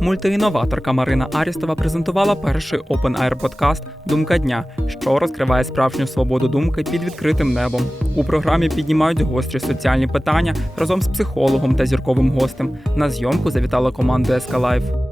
Мультиінноваторка Марина Арістова презентувала перший Open Air подкаст Думка дня, що розкриває справжню свободу думки під відкритим небом. У програмі піднімають гострі соціальні питання разом з психологом та зірковим гостем. На зйомку завітала команда SK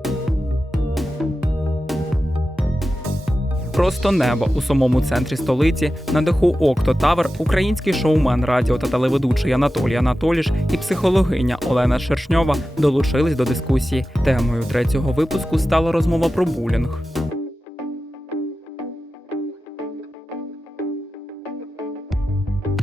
Просто небо у самому центрі столиці на даху Окто Тавер український шоумен, радіо та телеведучий Анатолій Анатоліш і психологиня Олена Шершньова долучились до дискусії. Темою третього випуску стала розмова про булінг.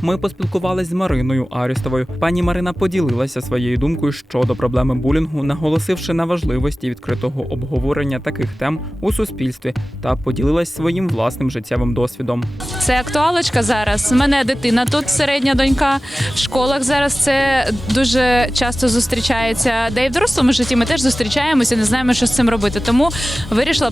Ми поспілкувались з Мариною Арістовою. Пані Марина поділилася своєю думкою щодо проблеми булінгу, наголосивши на важливості відкритого обговорення таких тем у суспільстві та поділилась своїм власним життєвим досвідом. Це актуалочка зараз. У мене дитина тут, середня донька. В школах зараз це дуже часто зустрічається. Де і в дорослому житті ми теж зустрічаємося, не знаємо, що з цим робити. Тому вирішила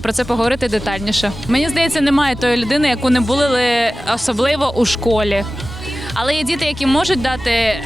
про це поговорити детальніше. Мені здається, немає тої людини, яку не булили особливо у школі. Але є діти, які можуть дати е,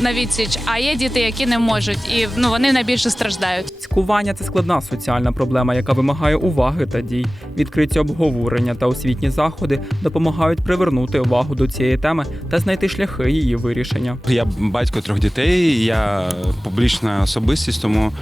на відсіч, а є діти, які не можуть, і ну вони найбільше страждають. Цькування це складна соціальна проблема, яка вимагає уваги та дій. Відкриті обговорення та освітні заходи допомагають привернути увагу до цієї теми та знайти шляхи її вирішення. Я батько трьох дітей, я публічна особистість, тому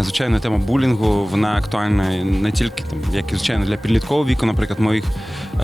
звичайно тема булінгу вона актуальна не тільки там, як і звичайно для підліткового віку, наприклад, моїх,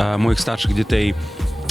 е, моїх старших дітей.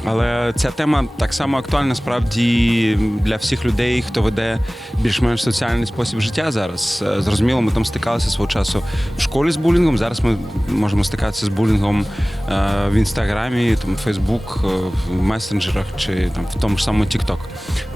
Але ця тема так само актуальна справді для всіх людей, хто веде більш-менш соціальний спосіб життя зараз. Е, Зрозуміло, ми там стикалися свого часу в школі з булінгом. Зараз ми можемо стикатися з булінгом е, в інстаграмі, там Фейсбук, е, в месенджерах чи там в тому ж самому TikTok.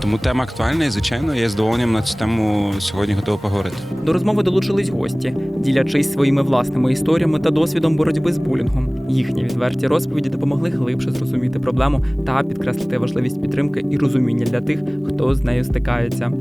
Тому тема актуальна і звичайно, я з задоволенням на цю тему сьогодні готовий поговорити. До розмови долучились гості, ділячись своїми власними історіями та досвідом боротьби з булінгом. Їхні відверті розповіді допомогли глибше зрозуміти проблему та підкреслити важливість підтримки і розуміння для тих, хто з нею стикається.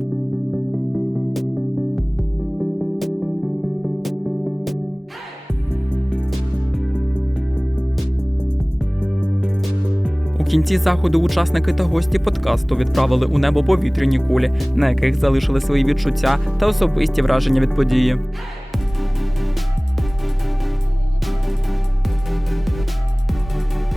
У кінці заходу учасники та гості подкасту відправили у небо повітряні кулі, на яких залишили свої відчуття та особисті враження від події.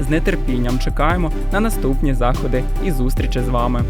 З нетерпінням чекаємо на наступні заходи і зустрічі з вами.